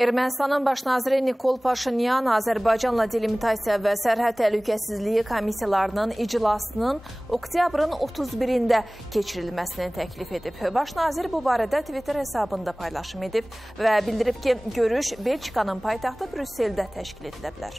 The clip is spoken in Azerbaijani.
Ermənistanın baş naziri Nikol Paşinyan Azərbaycanla delimitasiya və sərhəd təhlükəsizliyi komissiyalarının iclasının oktyabrın 31-də keçirilməsini təklif edib. Baş nazir bu barədə Twitter hesabında paylaşım edib və bildirib ki, görüş Belçikanın paytaxtı Brüsseldə təşkil edilə bilər.